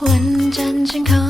万盏晴空